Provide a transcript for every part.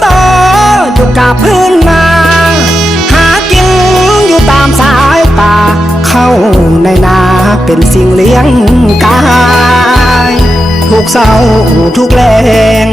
โตอยู่กับพื้นนา หากินอยู่ตามสายป่า เข้าในนาเป็นสิ่งเลี้ยงกาย ทุกเศร้าทุกแรง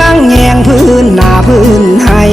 นั่งแยงพื้นนาพื้นให้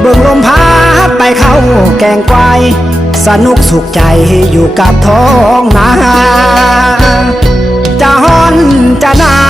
เบื้งลมพาไปเข้าแกงไกวสนุกสุขใจอยู่กับท้องนาจะฮอนจะนา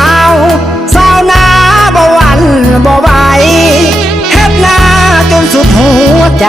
ใจ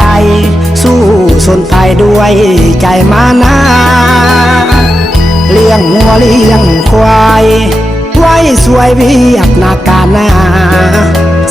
สู้สนไปด้วยใจมานาเลี้ยงงัวเลี้ยงควาย ไว้สวยเวียบนาการนา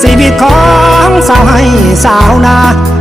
ชีวิตของสาวให้สาวนา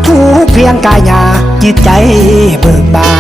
ทุกเพียงกายาจิตใจเบิกบา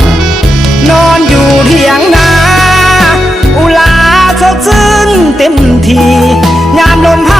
นนอนอยู่เถียงนาอุลาสดชื่นเต็มที ยามลมพัดเถียงนา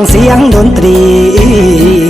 ดังเสียงดนตรี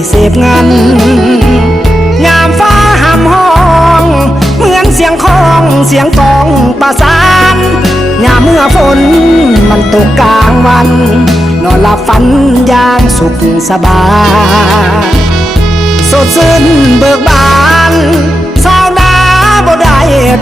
เสพงันยามฟ้าห้ำห้อง เหมือนเสียงของเสียงกองประสานยามเมื่อฝนมันตกกลางวัน นอนหลับฝันอย่างสุขสบาย สดชื่นเบิกบานสาวนาบ่ได้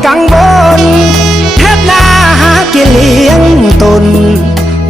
กังวล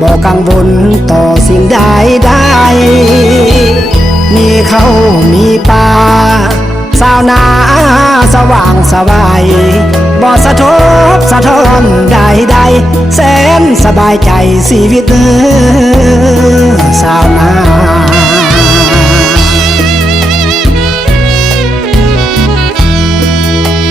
บอกังวลต่อสิ่งใดได้มีเขามีป่าสาวนาสว่างสบายบ่สะทบสะท้อนใดใดแสนสบายใจชีวิตเออสาวนา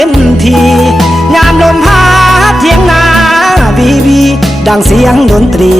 เต็มทียามลมพัดเถียงนาบีบี ดังเสียงดนตรี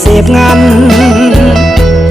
เสพงัน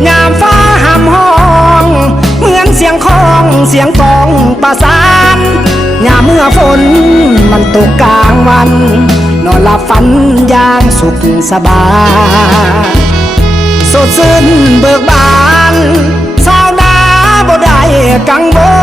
ยามฟ้าห้ำห้อง เหมือนเสียงของเสียงกองประสานยามเมื่อฝนมันตกกลางวัน นอนหลับฝันอย่างสุขสบายสดชื่นเบิกบานสาวนาบ่ได้กังวลเฮ็ดน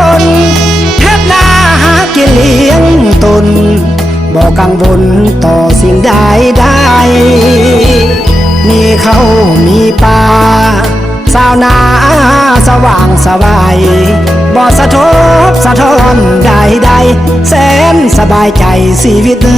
ที่เลี้ยงตน บอกกังวลต่อสิ่งใดได้มีเขามีป่าสาวนาสว่างสบายบ่สะทบสะท้อนใดใดแสนสบายใจชีวิตเอ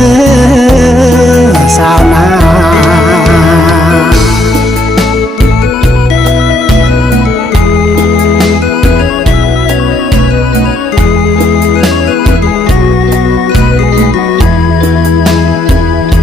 อสาวนา